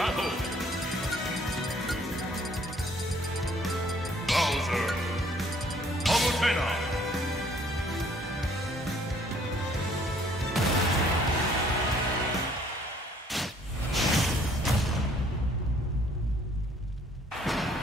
battle. Bowser. Palutena.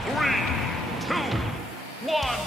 Three, two, one,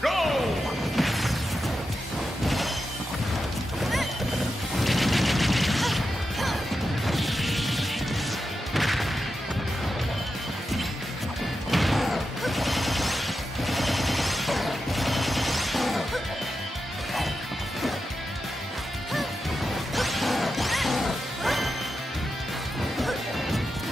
go!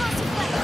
Game!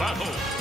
resultado.